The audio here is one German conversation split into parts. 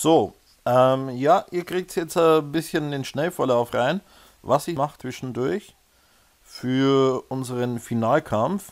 So, ähm, ja, ihr kriegt jetzt ein bisschen den Schnellvorlauf rein, was ich mache zwischendurch für unseren Finalkampf.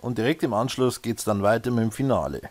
Und direkt im Anschluss geht es dann weiter mit dem Finale.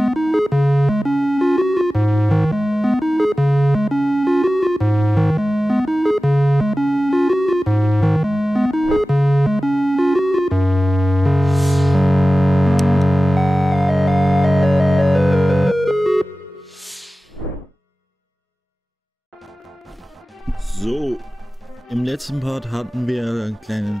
Letzten Part hatten wir einen kleinen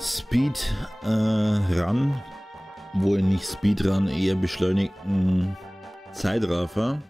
Speed äh, Run, wohl nicht Speed Run, eher beschleunigten Zeitraffer.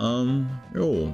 Ähm, jo.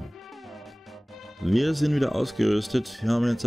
Wir sind wieder ausgerüstet. Wir haben jetzt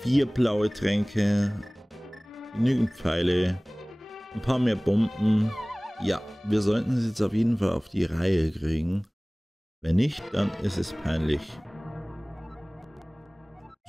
vier blaue Tränke, genügend Pfeile, ein paar mehr Bomben. Ja, wir sollten es jetzt auf jeden Fall auf die Reihe kriegen. Wenn nicht, dann ist es peinlich.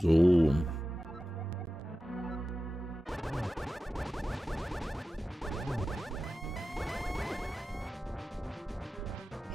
So.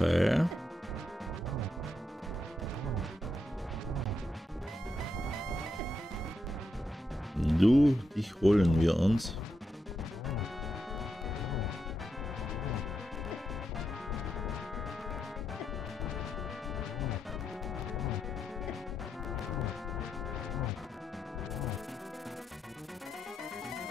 Okay. Du, dich holen wir uns.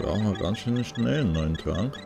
Brauchen wir ganz schön schnell einen neuen Trank.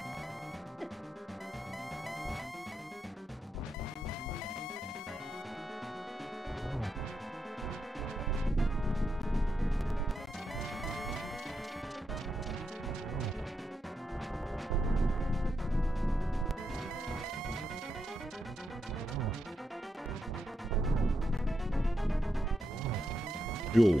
Jo.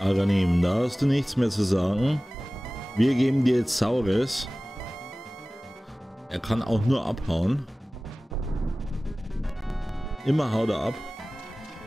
Aranim, da hast du nichts mehr zu sagen. Wir geben dir jetzt Saures. Er kann auch nur abhauen. Immer haut er ab.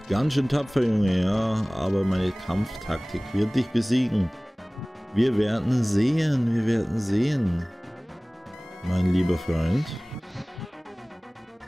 Ganz schön tapfer, Junge, ja. Aber meine Kampftaktik wird dich besiegen. Wir werden sehen, wir werden sehen, mein lieber Freund.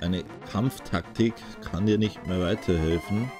Eine Kampftaktik kann dir nicht mehr weiterhelfen.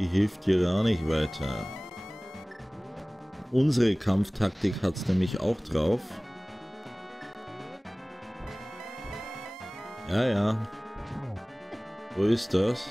Die hilft dir gar nicht weiter. Unsere Kampftaktik hat es nämlich auch drauf. Ja, ja. Wo ist das?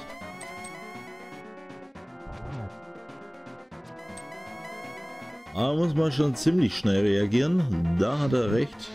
Da muss man schon ziemlich schnell reagieren. Da hat er recht.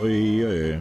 Uiui.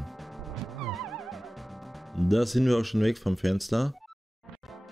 Da sind wir auch schon weg vom Fenster.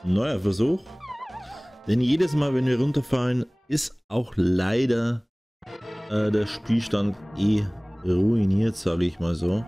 Neuer Versuch. Denn jedes Mal, wenn wir runterfallen, ist auch leider äh, der Spielstand eh ruiniert, sage ich mal so.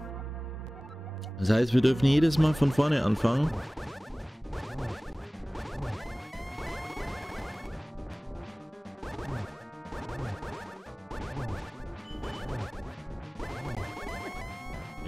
Das heißt, wir dürfen jedes Mal von vorne anfangen.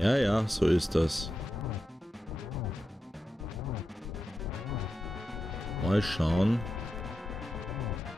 Ja, ja, so ist das. Mal schauen,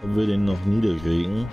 ob wir den noch niederkriegen.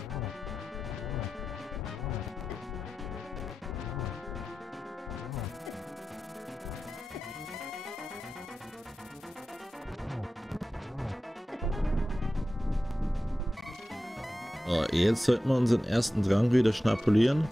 Jetzt sollten wir unseren ersten Drang wieder schnapulieren.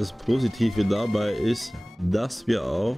Das Positive dabei ist, dass wir auch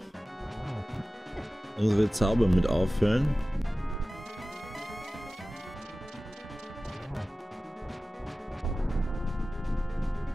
unsere Zauber mit auffüllen.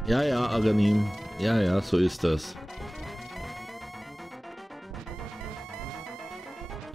Ja, ja, Aganim. Ja, ja, so ist das.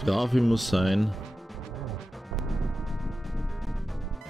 Strafe muss sein.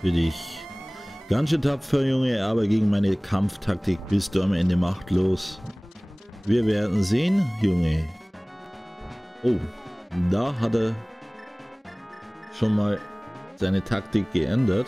Für dich. Ganz schön tapfer, Junge, aber gegen meine Kampftaktik bist du am Ende machtlos. Wir werden sehen, Junge. Oh, da hat er schon mal seine Taktik geändert.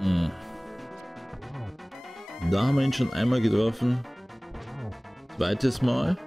Hm. Da haben wir ihn schon einmal getroffen. Zweites Mal.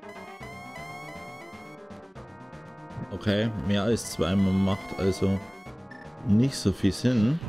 Okay, mehr als zweimal macht also nicht so viel Sinn.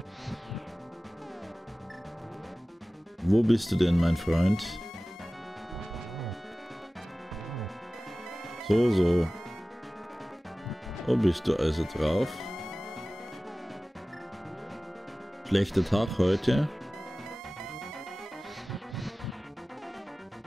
Wo bist du denn, mein Freund? So, so. Wo bist du also drauf? Schlechter Tag heute.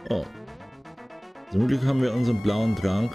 Oh. Zum Glück haben wir unseren blauen Trank.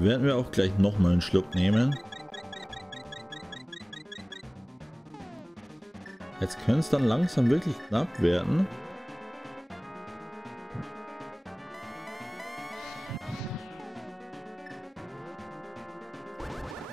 Werden wir auch gleich nochmal einen Schluck nehmen. Jetzt könnte es dann langsam wirklich knapp werden.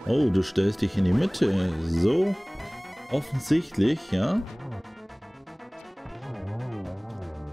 Oh, du stellst dich in die Mitte. So offensichtlich, ja?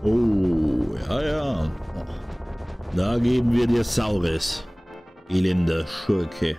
Oh, ja, ja. Da geben wir dir Saures, elender Schurke.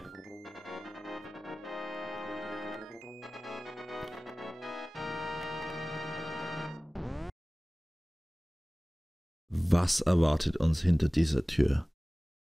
Was erwartet uns hinter dieser Tür?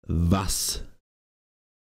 Was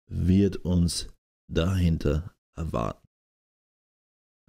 wird uns dahinter erwarten.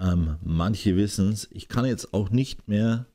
Ähm, manche wissen es, ich kann jetzt auch nicht mehr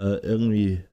äh, irgendwie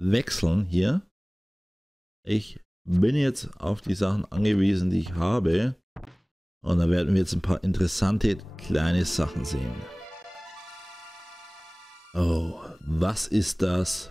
wechseln hier. Ich bin jetzt auf die Sachen angewiesen, die ich habe. Und da werden wir jetzt ein paar interessante kleine Sachen sehen. Oh, was ist das?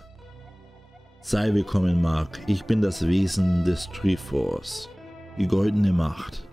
Sei willkommen, Mark. Ich bin das Wesen des Triforce. Die goldene Macht.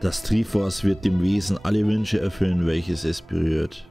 Das Triforce wird dem Wesen alle Wünsche erfüllen, welches es berührt.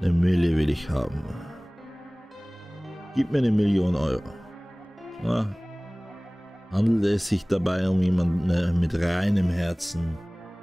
Eine Mille will ich haben. Gib mir eine Million Euro. Na, handelt es sich dabei um jemanden mit reinem Herzen,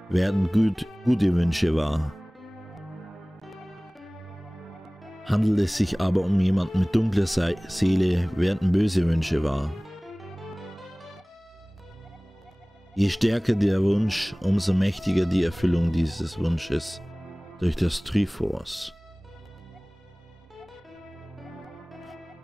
werden gut, gute Wünsche wahr. Handelt es sich aber um jemanden mit dunkler Seele, werden böse Wünsche wahr. Je stärker der Wunsch, umso mächtiger die Erfüllung dieses Wunsches durch das Triforce.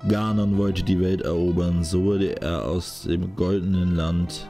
Ganon wollte die Welt erobern, so wurde er aus dem goldenen Land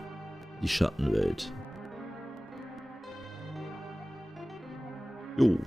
die Schattenwelt. Jo.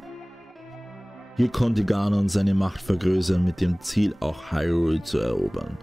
Hier konnte Ganon seine Macht vergrößern mit dem Ziel auch Hyrule zu erobern.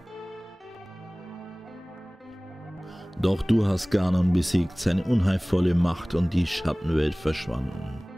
Doch du hast Ganon besiegt, seine unheilvolle Macht und die Schattenwelt verschwanden.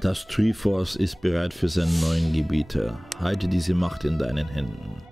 Das Treeforce ist bereit für seinen neuen Gebieter. Halte diese Macht in deinen Händen.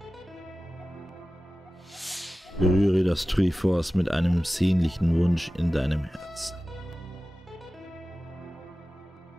Berühre das Treeforce mit einem sehnlichen Wunsch in deinem Herzen.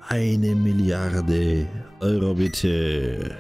Eine Milliarde Euro bitte.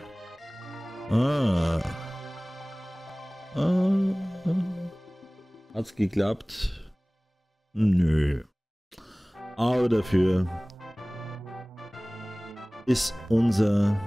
Ah. ah. Hat's geklappt? Nö. Aber dafür ist unser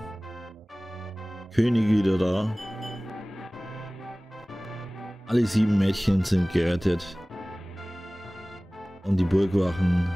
König wieder da. Alle sieben Mädchen sind gerettet. Und die Burgwachen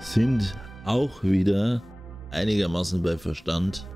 sind auch wieder einigermaßen bei Verstand.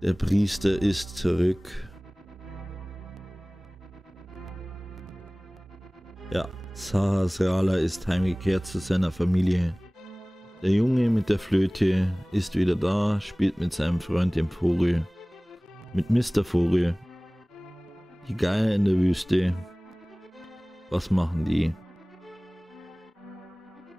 Der Priester ist zurück. Ja, Sahasrala ist heimgekehrt zu seiner Familie. Der Junge mit der Flöte ist wieder da, spielt mit seinem Freund dem Vogel, mit Mr. Vogel. Die Geier in der Wüste. Was machen die?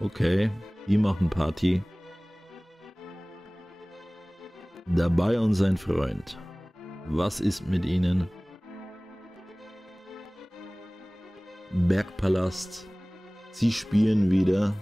Okay, die machen Party. Dabei und sein Freund. Was ist mit ihnen? Bergpalast. Sie spielen wieder.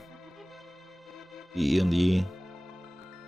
Die irgendwie.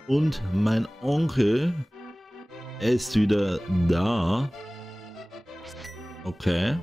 Und mein Onkel, ist wieder da. Okay.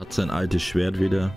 Hat sein altes Schwert wieder.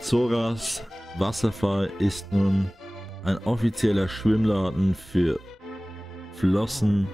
Zoras Wasserfall ist nun ein offizieller Schwimmladen für Flossen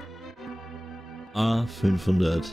A500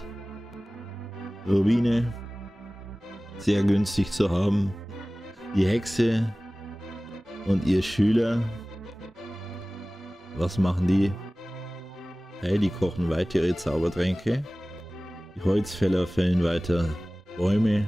Rubine. Sehr günstig zu haben. Die Hexe und ihr Schüler. Was machen die? Hey, die kochen weiter ihre Zaubertränke. Die Holzfäller fällen weiter Bäume.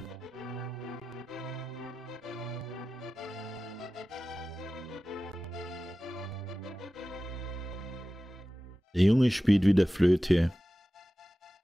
Der Junge spielt wieder Flöte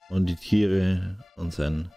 und die Tiere und sein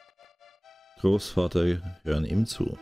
Großvater hören ihm zu.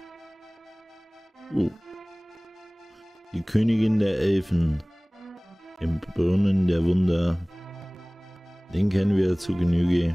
Uh. Die Königin der Elfen im Brunnen der Wunder, den kennen wir zu Genüge.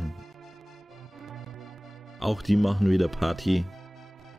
Auch die machen wieder Party,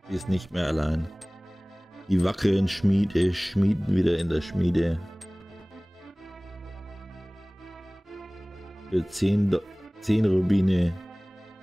die ist nicht mehr allein. Die wackeren Schmiede schmieden wieder in der Schmiede. für 10, 10 Rubine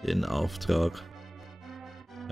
den Auftrag.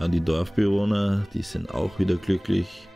Ja, die Dorfbewohner, die sind auch wieder glücklich.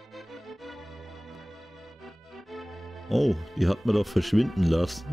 Oh, die hat man doch verschwinden lassen.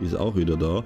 Die ist auch wieder da.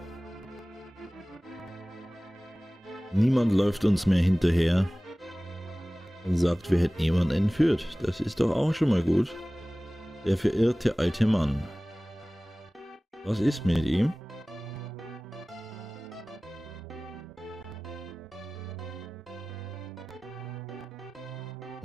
Niemand läuft uns mehr hinterher und sagt, wir hätten jemanden entführt. Das ist doch auch schon mal gut. Der verirrte alte Mann. Was ist mit ihm?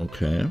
Okay.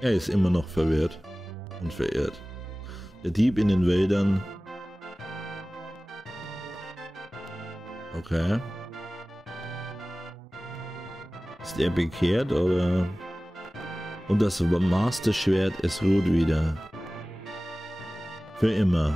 Er ist immer noch verwirrt und verehrt. Der Dieb in den Wäldern. Okay. Ist er bekehrt oder... Und das Master-Schwert, es ruht wieder. Für immer.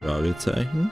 Fragezeichen?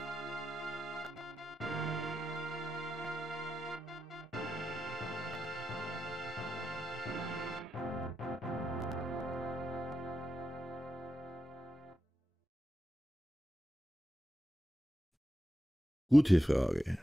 Gute Frage.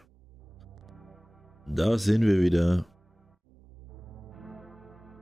Da sind wir wieder.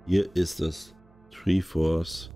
Hier ist das Tree Force.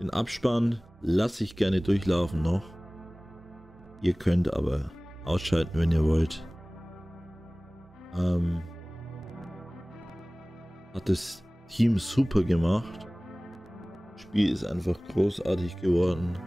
Den Abspann lasse ich gerne durchlaufen noch. Ihr könnt aber ausschalten, wenn ihr wollt. Ähm, hat das Team super gemacht. Das Spiel ist einfach großartig geworden.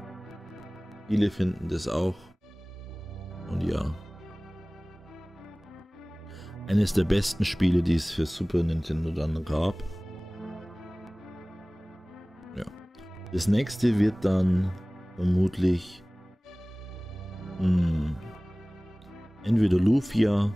Viele finden das auch. Und ja. Eines der besten Spiele, die es für Super Nintendo dann gab. Ja. Das nächste wird dann vermutlich mh, hm, entweder Lufia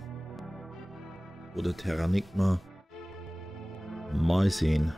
oder Terranigma. Mal sehen.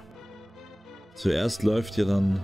Zuerst läuft ja dann,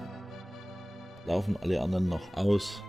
laufen alle anderen noch aus.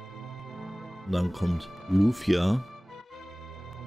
Und dann kommt Lufia.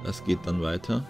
Das geht dann weiter.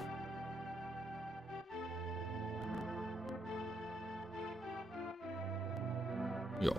Ja.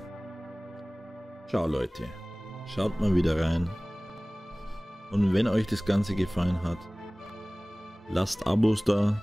Ciao Leute. Schaut mal wieder rein. Und wenn euch das Ganze gefallen hat, lasst Abos da,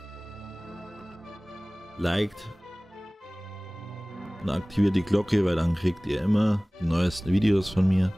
liked und aktiviert die Glocke, weil dann kriegt ihr immer die neuesten Videos von mir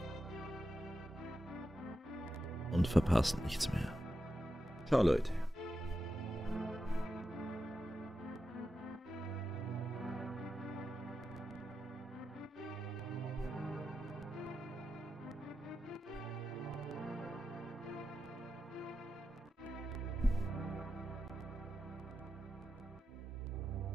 und verpasst nichts mehr. Ciao Leute.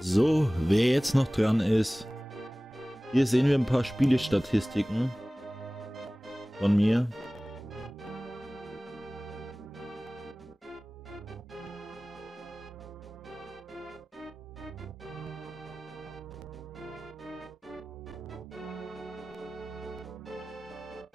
So, wer jetzt noch dran ist. Hier sehen wir ein paar Spielestatistiken von mir.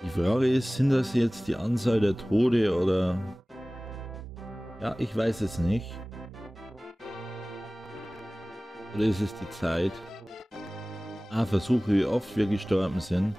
Die Frage ist, sind das jetzt die Anzahl der Tode oder... Ja, ich weiß es nicht. Oder ist es die Zeit? Ah, Versuche, wie oft wir gestorben sind.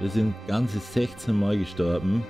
Wir sind ganze 16 Mal gestorben.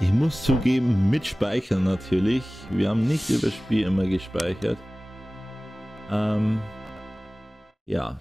Ich muss zugeben, mit Speichern natürlich. Wir haben nicht über Spiel immer gespeichert. Ähm, ja.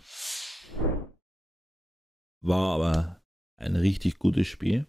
War aber ein richtig gutes Spiel.